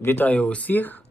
Вітаю усіх.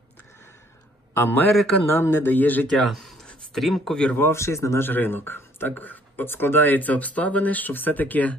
Америка нам не дає життя, стрімко вірвавшись на наш ринок. Так от складаються обставини, що все-таки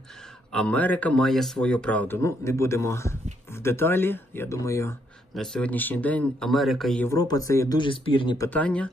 Америка має свою правду. Ну, не будемо в деталі. Я думаю, на сьогоднішній день Америка і Європа це є дуже спірні питання.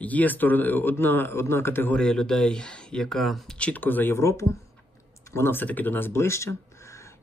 Є одна, одна категорія людей, яка чітко за Європу, вона все-таки до нас ближче.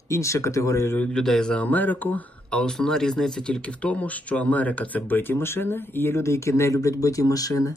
Інша категорія людей за Америку. А основна різниця тільки в тому, що Америка це биті машини, і є люди, які не люблять биті машини.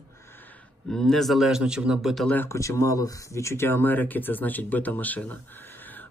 Незалежно, чи вона бита легко, чи мало, відчуття Америки це значить бита машина.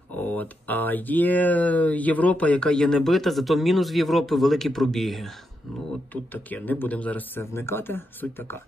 От. А є Європа, яка є не бита, зато мінус в Європі великі пробіги. Ну, от тут таке. Не будемо зараз це вникати. Суть така.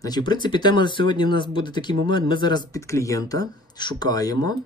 Значить, В принципі, тема сьогодні в нас буде такий момент. Ми зараз під клієнта шукаємо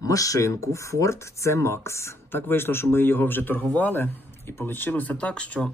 машинку Ford C-Max. Так вийшло, що ми його вже торгували. І вийшло так, що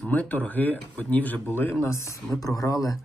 ми торги одні вже були в нас, ми програли.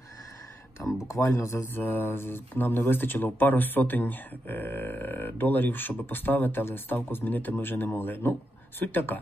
Там буквально за, за, нам не вистачило пару сотень е, доларів, щоб поставити, але ставку змінити ми вже не могли. Ну, суть така.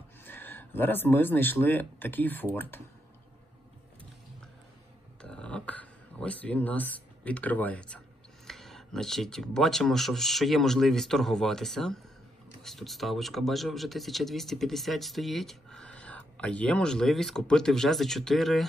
Зараз ми знайшли такий Ford. Так, ось він у нас відкривається. Значить, Бачимо, що що є можливість торгуватися. Ось тут ставочка, бачу, вже 1250 стоїть. А є можливість купити вже за 4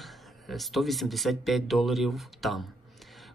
185 доларів там.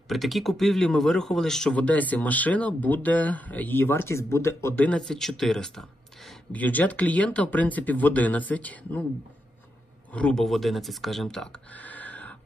При такій купівлі ми вирахували, що в Одесі машина буде, її вартість буде 11400. Бюджет клієнта, в принципі, в 11, ну, грубо в 11, скажімо так.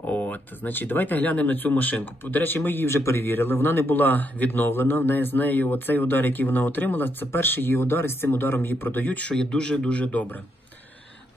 От, значить, Давайте глянемо на цю машинку. До речі, ми її вже перевірили. Вона не була відновлена. В неї з нею оцей удар, який вона отримала, це перший її удар, і з цим ударом її продають, що є дуже-дуже добре.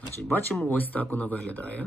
Значить, Бачимо, ось так вона виглядає.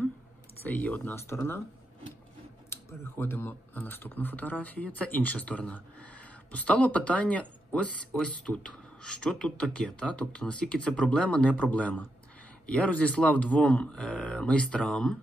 Це її одна сторона. Переходимо на наступну фотографію. Це інша сторона. Постало питання ось ось тут. Що тут таке? Та? Тобто, наскільки це проблема, не проблема. Я розіслав двом е, майстрам.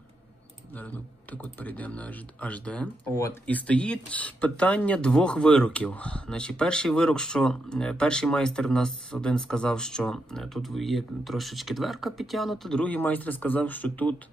Зараз так от перейдемо на HD. От, І стоїть питання двох вироків. Значить, Перший вирок, що е, перший майстер в нас один сказав, що е, тут є трошечки дверка підтягнута, другий майстер сказав, що тут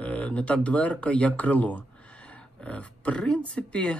е, не так дверка, як крило. В принципі,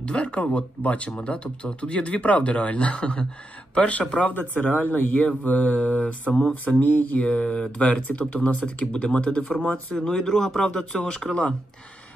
дверка, от бачимо, да? тобто тут є дві правди реально. Перша правда, це реально є в е, само, в самій е, дверці, тобто вона все-таки буде мати деформацію. Ну і друга правда цього ж крила.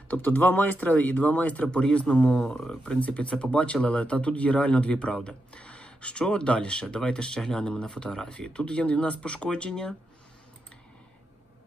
Тобто два майстра і два майстра по-різному, в принципі, це побачили, але та тут є реально дві правди. Що далі? Давайте ще глянемо на фотографії. Тут є в нас пошкодження.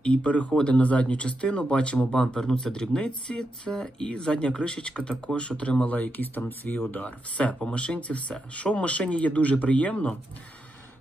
І переходимо на задню частину, бачимо бампер, ну це дрібниці, це і задня кришечка також отримала якийсь там свій удар. Все, по машинці все. Що в машині є дуже приємно,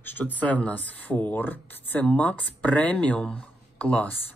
що це в нас Ford, це Max Premium клас.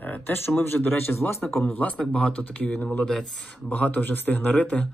Е, те, що ми вже, до речі, з власником, власник багато такий не молодець, багато вже встиг нарити.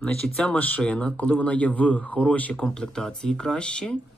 Значить, Ця машина, коли вона є в хорошій комплектації кращій, Е,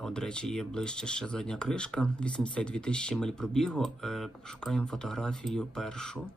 от, до речі, є ближче ще задня кришка. 82 тисячі миль пробігу. Е, шукаємо фотографію першу.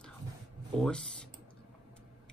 Ось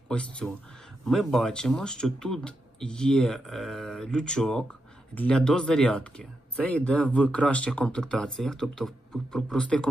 ось цю. Ми бачимо, що тут є е, лючок для дозарядки. Це йде в кращих комплектаціях. Тобто, в простих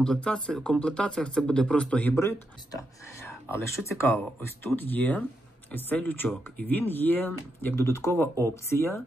комплектаціях це буде просто гібрид. Але що цікаво, ось тут є цей лючок. І він є як додаткова опція.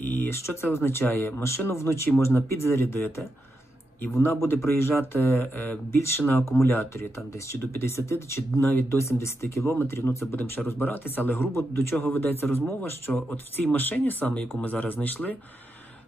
І що це означає? Машину вночі можна підзарядити, і вона буде проїжджати е, більше на акумуляторі, там десь чи до 50, чи навіть до 70 кілометрів. Ну це будемо ще розбиратися. Але грубо до чого ведеться розмова, що от в цій машині, саме яку ми зараз знайшли,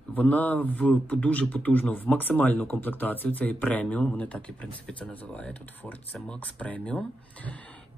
вона в дуже потужну, в максимальну комплектацію, це і преміум. Вони так і в принципі це називають. Тут Ford це Max Premium.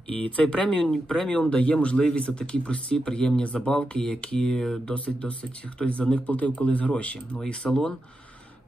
І цей преміум преміум дає можливість за такі прості, приємні забавки, які досить-досить хтось за них платив колись гроші. Ну і салон.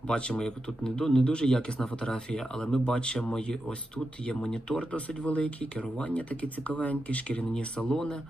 Бачимо, як тут не дуже якісна фотографія, але ми бачимо, ось тут є монітор досить великий, керування таке цікавеньке, шкіряні салони.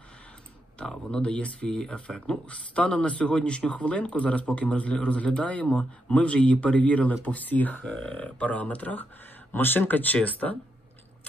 Та, воно дає свій ефект. Ну, Станом на сьогоднішню хвилинку, зараз, поки ми розглядаємо, ми вже її перевірили по всіх е, параметрах. Машинка чиста.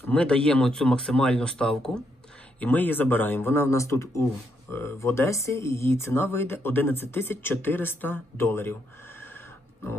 Ми даємо цю максимальну ставку і ми її забираємо. Вона в нас тут у, е, в Одесі, і її ціна вийде 11 400 доларів.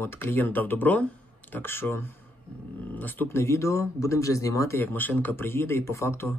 От, клієнт дав добро. Так що наступне відео будемо вже знімати, як машинка приїде, і по факту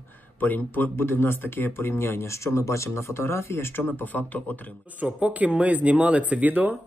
буде в нас таке порівняння, що ми бачимо на фотографії, що ми по факту отримаємо. Що, поки ми знімали це відео,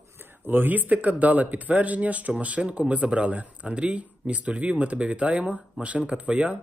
логістика дала підтвердження, що машинку ми забрали. Андрій, місто Львів, ми тебе вітаємо. Машинка твоя.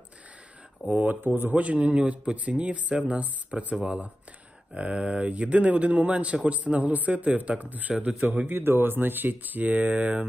От, по узгодженню, по ціні все в нас спрацювало. Е, єдиний один момент, ще хочеться наголосити, так ще до цього відео. Значить, е,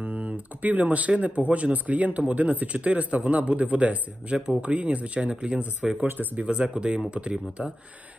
купівля машини погоджено з клієнтом 11400, вона буде в Одесі. Вже по Україні, звичайно, клієнт за свої кошти собі везе, куди йому потрібно. Та?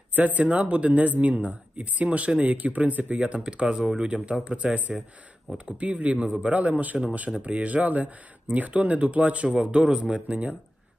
Ця ціна буде незмінна. І всі машини, які, в принципі, я там підказував людям та, в процесі от, купівлі, ми вибирали машину, машини приїжджали, ніхто не доплачував до розмитнення.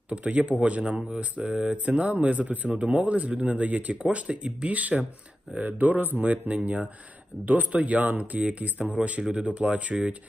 Тобто є погоджена е, ціна, ми за ту ціну домовились, людина дає ті кошти і більше е, до розмитнення, до стоянки, якісь там гроші люди доплачують.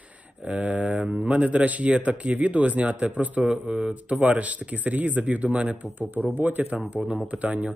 Е, У мене, до речі, є таке відео зняте. Просто е, товариш такий Сергій забіг до мене по, по, по роботі, там по одному питанню.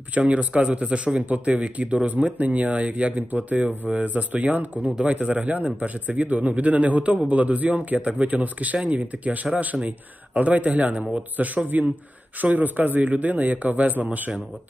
І почав мені розказувати, за що він платив, які до розмитнення, як, він платив е, за стоянку. Ну, давайте зараз глянемо. Перше це відео. Ну, людина не готова була до зйомки, я так витягнув з кишені, він такий ошарашений. Але давайте глянемо. От за що він, що розказує людина, яка везла машину. От.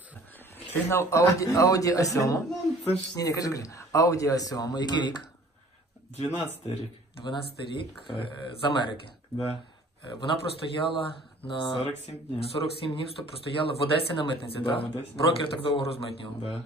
Ти знав Audi, Audi A7? Ну, Ні, ні, кажи, кажи. Audi A7, який рік? 12 рік. 12 рік Так. е, з Америки. Да. Е, Вона простояла на 47 днів. 47 днів, сто- простояла в Одесі на митниці, Да, так? в Одесі на Брокер митниці. так довго розмитнював. Да.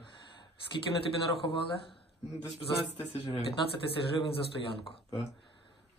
Скільки вони тобі нарахували? Ну, Десь 15 тисяч гривень. 15 тисяч гривень за стоянку. Да.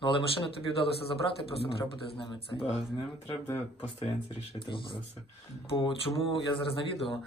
Ну, але машину тобі вдалося забрати, просто Ну. треба буде з ними це. Да, з ними треба буде постоянці рішити вопроси. Бо чому я зараз на відео?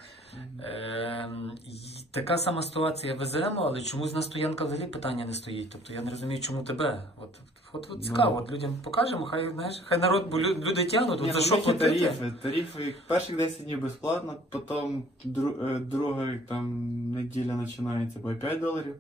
Й- така сама ситуація веземо, але чомусь на стоянка взагалі питання не стоїть. Тобто я не розумію, чому тебе. От, от, от цікаво, Ну. от людям покажемо, хай знаєш, хай народ, бо люди тягнуть, от за ну, що платити. тарифи. Тарифи перших 10 днів безплатно, потім дру, е, друга там неділя починається по 5 доларів,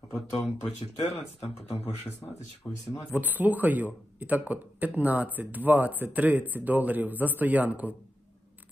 а потім по 14, там, потім по 16 чи по 18. От слухаю, і так от 15, 20, 30 доларів за стоянку.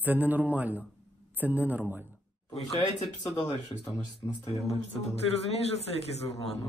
Це ненормально. Це ненормально. Получається 500 доларів щось там настояло на 500 Ну, ти доларів. розумієш, що це якийсь обман? Ну,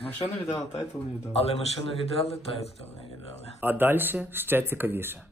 Ну, машину віддала, тайтл не віддала. але машину віддали, та й не віддали. А далі ще цікавіше.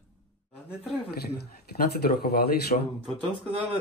Не треба. ну. 15 дорахували і що? Ну, Потім сказали,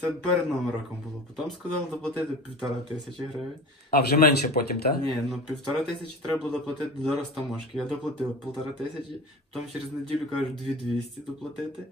це перед новим роком було. Потім сказали доплатити півтора тисячі гривень. А вже менше потім, так? Ні, ну півтора тисячі треба було доплатити до розтаможки. Я доплатив півтора тисячі, потім через неділю кажуть 2200 доплатити.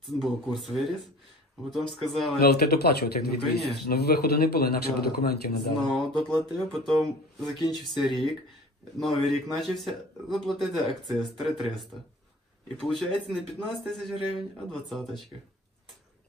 Це був курс виріс. Потім сказали. Ну, але ти доплачував тих Ну, 2200. конечно. Ну, виходу не було, інакше Да. б документів не дали. Знову доплатив, потім закінчився рік, новий рік почався, заплатити акциз 3300. І виходить не 15 тисяч гривень, а 20.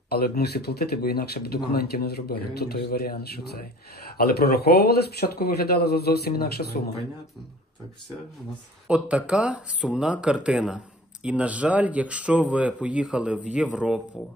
Але б мусив платити, бо інакше б документів не зробили. Тут той варіант, що Ну. цей. Але прораховували спочатку виглядала зовсім інакша сума. Понятно. Так, все, у нас. От така сумна картина. І, на жаль, якщо ви поїхали в Європу,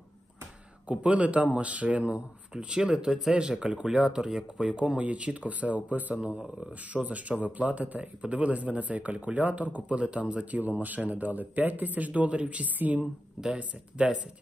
купили там машину, включили той цей же калькулятор, по якому є чітко все описано, що за що ви платите, і подивились ви на цей калькулятор, купили там за тіло машини, дали 5 тисяч доларів чи 7, 10, 10.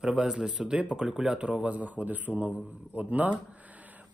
Привезли сюди, по калькулятору у вас виходить сума одна.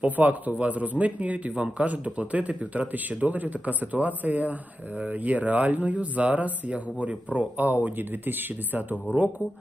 По факту вас розмитнюють і вам кажуть доплатити півтора тисячі доларів. Така ситуація е, є реальною. Зараз я говорю про Audi 2010 року,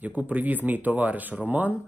яку привіз мій товариш Роман.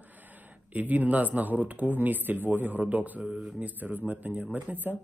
І він в нас на городку в місті Львові, городок, е, місце розмитнення митниця.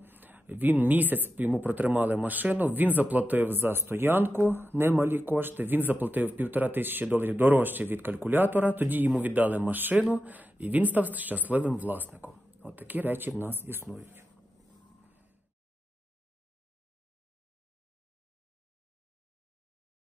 Він місяць йому протримали машину. Він заплатив за стоянку немалі кошти. Він заплатив півтора тисячі доларів дорожче від калькулятора. Тоді йому віддали машину, і він став щасливим власником. От такі речі в нас існують.